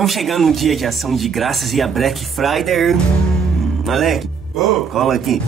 Estamos chegando no dia de ação de graças e a Black Friday. Hum, Alec, cola aqui.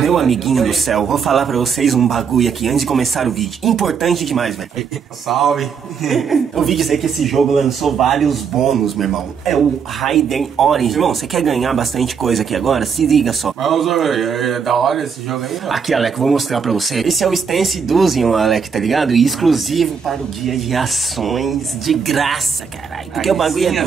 Meu amiguinho do aí. céu, vou falar pra vocês um bagulho aqui antes de começar o vídeo. Importante demais, velho. salve. Eu ouvi dizer que esse jogo lançou vários bônus, meu irmão. É o Raiden Orange. Irmão, você quer ganhar bastante coisa aqui agora? Se liga só. Mas, é, é da hora esse jogo aí, mano. Aqui, Alec, vou mostrar pra você. Esse é o Stance Duzion, Alec, tá ligado? E exclusivo para o dia de ações de graça, caralho. Porque o bagulho é Sim,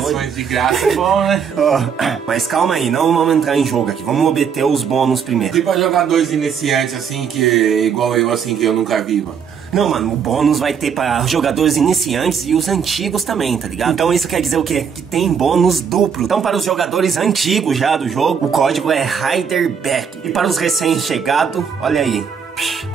doido. ações de graça é bom, né? Ó, mas calma aí, não vamos entrar em jogo aqui. Vamos obter os bônus primeiro. E pra jogadores iniciantes, assim, que igual eu, assim, que eu nunca vi, mano. Não, mano, o bônus vai ter para jogadores iniciantes e os antigos também, tá ligado? Então isso quer dizer o quê? Que tem bônus duplo. Então para os jogadores antigos já do jogo, o código é Riderback. E para os recém-chegados, olha aí.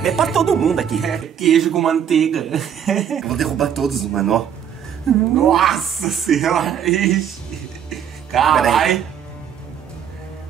É pra todo mundo aqui. Queijo com manteiga. Eu vou derrubar todos, mano, ó. Nossa senhora. Ixi. Caralho.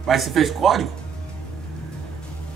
Mas você fez código?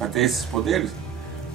Pra ter esses poderes?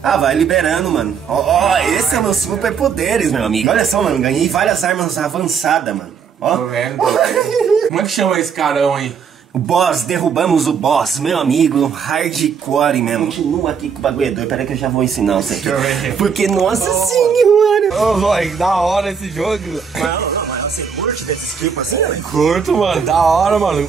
Ah, vai liberando, mano. Ó, ó, esse é o meu super poderes, meu amigo. Olha só, mano, ganhei várias armas avançadas, mano. Tô Ó. vendo, tô vendo. Como é que chama esse carão aí? O boss, derrubamos o boss, meu amigo, hardcore mesmo. Continua aqui com o bagulho é doido, peraí que eu já vou ensinar você aqui. Deixa eu ver. Porque, nossa senhora. Ô, Zói, da hora esse jogo. Mas não, não, mas você curte desses tipos assim, né? Curto, mano. Da hora, mano.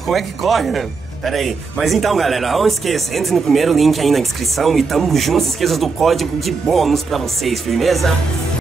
Como é que corre, mano? Pera aí. Mas então, galera, não esqueça, entre no primeiro link aí na descrição e tamo junto. Não esqueça do código de bônus pra vocês, firmeza?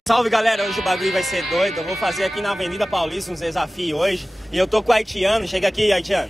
Salve galera, hoje o bagulho vai ser doido. Eu vou fazer aqui na Avenida Paulista uns desafios hoje. E eu tô com o haitiano, chega aqui, haitiano.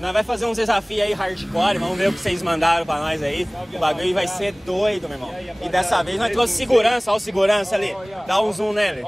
Nós vai fazer uns desafios aí hardcore, vamos ver o que vocês mandaram pra nós aí. O bagulho vai ser doido, meu irmão. E dessa vez nós trouxe segurança, ó o segurança ali. Dá um zoom nele.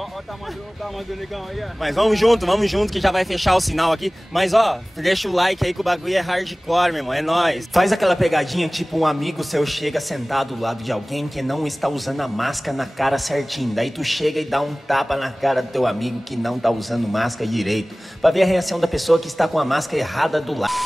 Aí, ó. Mas vamos junto, vamos junto que já vai fechar o sinal aqui. Mas ó, deixa o like aí que o bagulho é hardcore, meu irmão, é nóis. Faz aquela pegadinha tipo um amigo seu chega sentado do lado de alguém que não está usando a máscara na cara certinho. Daí tu chega e dá um tapa na cara do teu amigo que não tá usando máscara direito. Pra ver a reação da pessoa que está com a máscara errada do lado.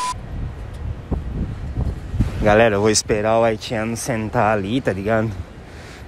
Galera, eu vou esperar o haitiano sentar ali, tá ligado?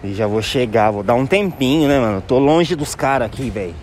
E já vou chegar, vou dar um tempinho, né, mano? Tô longe dos caras aqui, velho.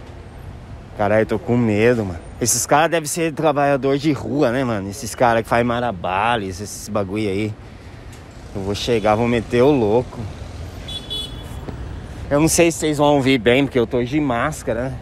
Caralho, tô com medo, mano. Esses caras devem ser trabalhador de rua, né, mano? Esses caras que fazem marabales, esses bagulho aí. Eu vou chegar, vou meter o louco. Eu não sei se vocês vão ouvir bem, porque eu tô de máscara, né?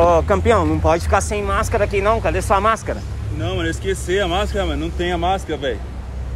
Ô, campeão, não pode ficar sem máscara aqui não. Cadê sua máscara? Não, mano, eu esqueci a máscara, mano. Não tem a máscara, velho.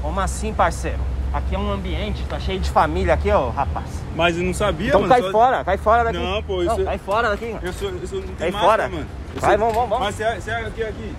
Como assim, parceiro? Aqui é um ambiente, tá cheio de família aqui, ó, rapaz. Mas eu não sabia, Então mano. cai só- fora, cai fora daqui. Não, pô, Não, isso- cai fora daqui. mano. Eu sou, eu sou, não Cai tem máscara, fora. mano. Eu Vai, sou- vamos, vamos, vamos. Mas você é, você é o que aqui?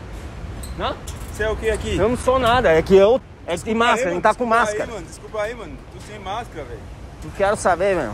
Não? Você é o que aqui? Eu não sou nada, é que eu é de máscara, aí, não tá mano, com máscara. Aí, mano, desculpa aí, mano. Tô sem máscara, velho. Não quero saber, meu.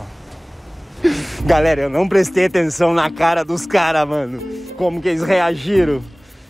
Galera, eu não prestei atenção na cara dos caras, mano. Como que eles reagiram.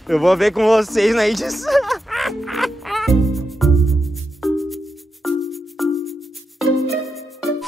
Eu vou ver com vocês na edição.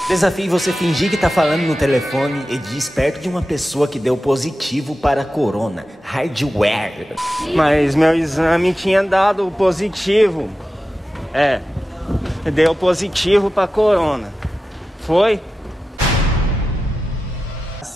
Desafie você fingir que tá falando no telefone e diz perto de uma pessoa que deu positivo para corona. Hardware. Mas meu exame tinha dado positivo. É. Deu positivo para corona. Foi?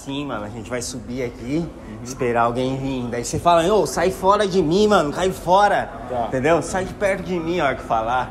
Assim, mano, a gente vai subir aqui, esperar alguém vir. Daí você fala, ô, sai fora de mim, mano, cai fora. Tá. Entendeu? Sai de perto de mim a hora que falar.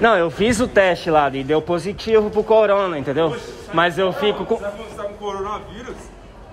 Não, eu fiz o teste lá e deu positivo pro corona, entendeu? Mas eu fico com. Você tá com, tá coronavírus?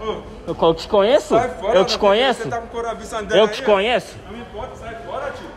Ô, Eu te conheço? sai fora. Eu te conheço? Você tá com coronavírus andando Eu aí, te conheço? Não importa, sai fora, tio.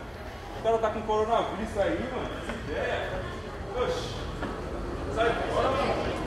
O cara tá com coronavírus aí, mano. Que ideia. Oxi. Sai fora, mano.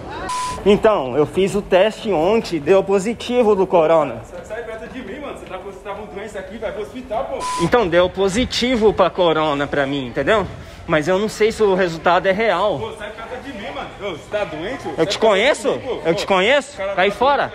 Então, eu fiz o teste ontem, deu positivo do corona. Sai, perto de mim, mano. Você tá, você tá com doença aqui, vai pro hospital, pô. Então, deu positivo pra corona pra mim, entendeu? Mas eu não sei se o resultado é real. Pô, sai perto de mim, mano. Ô, você tá doente? Eu te conheço? Eu te conheço? Cai fora.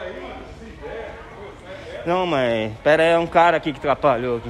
Não, mas. Pera aí, é um cara aqui que atrapalhou aqui.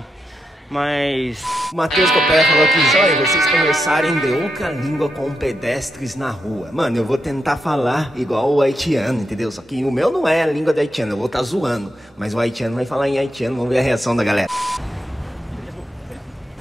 Mas. O Matheus Copé falou que olha, vocês conversarem de outra língua com pedestres na rua. Mano, eu vou tentar falar igual o haitiano, entendeu? Só que o meu não é a língua do haitiano, eu vou estar zoando. Mas o haitiano vai falar em haitiano, vamos ver a reação da galera.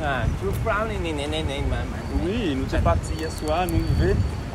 Ah, tu fala, Oui, não te batia suar, não vê?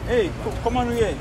Ei, co- comment nous est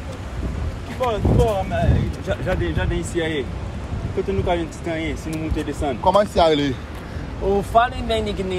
Qui va, qui va, mais, já, já, já desci aí. Porque tu nunca gente aí, se não monter descendo. Comment c'est allé O Fallen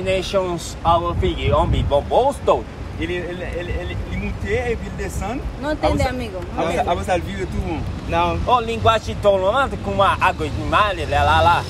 Nations Our Fig, Homem, Boston. Ele, ele, ele, ele, ele montei e ele descendo. Não entende, você- amigo. A você, a você vira tudo. Não. Ô, linguagem tolorante com uma água de mar, lá, lá, lá.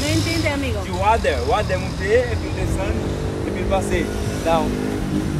Não entende, amigo. De water, water montei e ele descendo e ele passei. Não.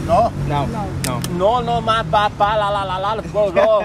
Não, Não. não. Não, não, mas papá, lá, lá, lá, lá, colou.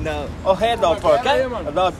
Não. O redor, por quê?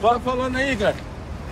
Tá falando aí, cara?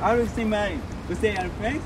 Ah, você man. Você é French?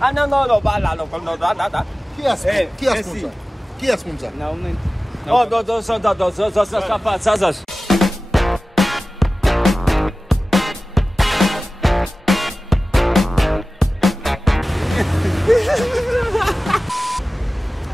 Ah, não, não, não, vai lá, não, não, não, não, não. Qui est-ce Eh, Qui est-ce merci. comme ça Qui est-ce comme ça Não, não. Oh, do, do, do, do, do, do, do, do, do, do.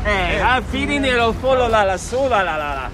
Hey, I'm feeding it all full of la la so la la la la.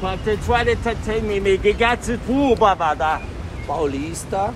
But they try to tell me me they got to pull baba da. Paulista.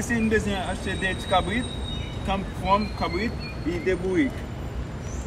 Se nou bezwen achete de kabrit, kam fom kabrit e debouik.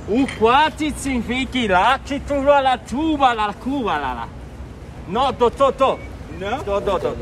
O quarto significa lá que tu lá la tuba la cuba lá lá. Não, tô, tô, tô. Não? Tô, tô, tô.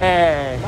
É.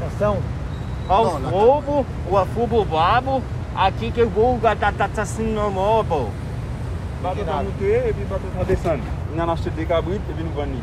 Atenção. Ó o fogo, o afubo babo, aqui que o Guga tá tá tá assim no mobo. Batotan nou não epi batotan desen. Nan achete dekabrit, epi nou vani.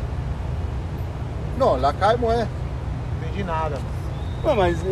Non, lakay mwen. Veji nada. Mwen mas,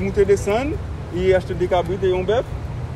moutei desen, e achete dekabrit e yon bep.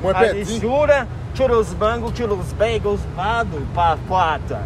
Mwen perdi. Ali jura, tira os bangos, tira os bagels, vado pra quarta.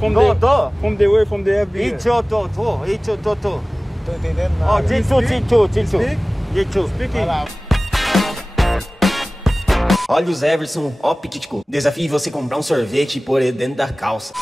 From no, the, from the way, from the everywhere. Itchototô, itchototô. Tô entendendo nada. Ó, oh, tito, tito, tito. Tito. Speaking. Olha os Everson, ó Pititico. Desafio você comprar um sorvete e pôr ele dentro da calça.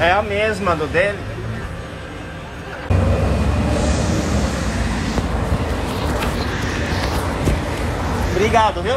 É a mesma do dele. Obrigado, viu?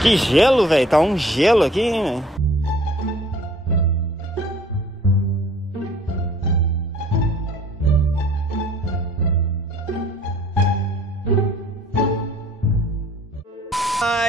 Que gelo, velho. Tá um gelo aqui, hein, velho.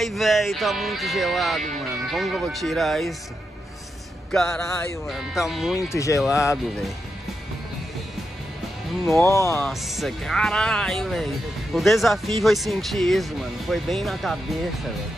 Ai, velho, tá muito gelado, mano. Como que eu vou tirar isso? Caralho, mano, tá muito gelado, velho. Nossa, caralho, velho. O desafio foi sentir isso, mano. Foi bem na cabeça, velho.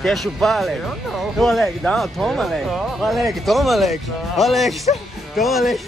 Quer chupar, Alec? Eu não. Ô, Alec, dá uma, toma, Alec. Ô, Alec, toma, Alec. Ô, Alec, toma, Alec.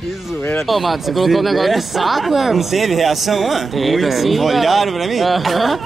Que zoeira. Ô, mano, você colocou um negócio de saco, é? Não teve reação, mano? Teve, sim, Olharam pra mim? Aham.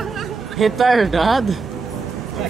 Retardado.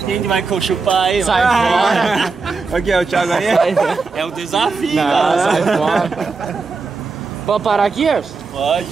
Quem vai chupar aí? Sai fora. Aqui é o Thiago aí. É o desafio, Não, cara. sai fora. Pode parar aqui, Erson? Pode.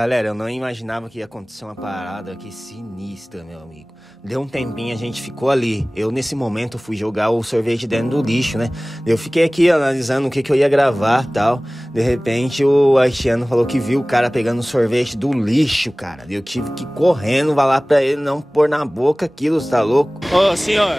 Galera, eu não imaginava que ia acontecer uma parada aqui sinistra, meu amigo. Deu um tempinho, a gente ficou ali. Eu, nesse momento, fui jogar o sorvete dentro do lixo, né? Eu fiquei aqui analisando o que, que eu ia gravar tal. De repente, o haitiano falou que viu o cara pegando o sorvete do lixo, cara. Eu tive que ir correndo, falar pra ele não pôr na boca aquilo, tá louco? Ô, senhor,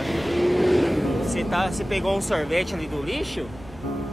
você, tá, você pegou um sorvete ali do lixo?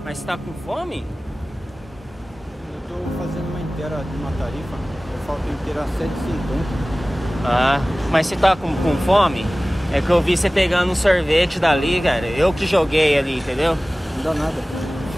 Mas tá com fome? Eu tô fazendo uma inteira de uma tarifa, eu falta inteira 7,50. Ah, mas você tá com, com fome? É que eu vi você pegando um sorvete dali, cara. Eu que joguei ali, entendeu? Não dá nada.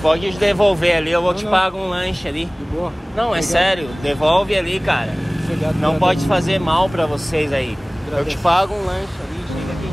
Pode devolver ali, eu vou Não, te não. pagar um lanche ali. De boa. Não, é Obrigado. sério, devolve ali, cara. Obrigado, Não pode fazer mal pra vocês aí. Eu te pago um lanche ali, chega aqui.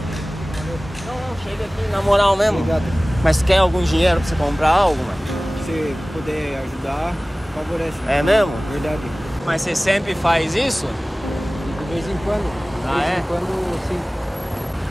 Não, não, chega aqui, na moral mesmo. Obrigado. Mas quer algum dinheiro pra você comprar algo, mano? Se puder ajudar, favorece. É mesmo? Verdade. Mas você sempre faz isso? De vez em quando. De Ah, vez é? em quando, sim.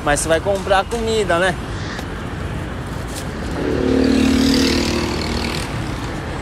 Mas você vai comprar comida, né?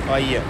Olha.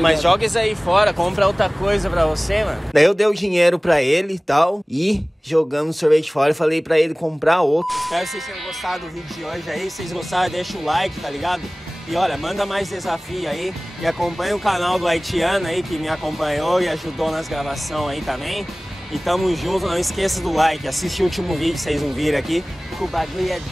Mas joga isso aí fora, compra outra coisa pra você, mano. Daí eu dei o dinheiro pra ele e tal. E jogando o sorvete fora, eu falei pra ele comprar outro. Espero que vocês tenham gostado do vídeo de hoje aí. Se vocês gostaram, deixa o like, tá ligado? E olha, manda mais desafio aí. E acompanha o canal do haitiano aí, que me acompanhou e ajudou nas gravações aí também. E tamo junto, não esqueça do like, assiste o último vídeo vocês não viram aqui. que O bagulho é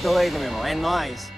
doido, meu irmão, é nóis.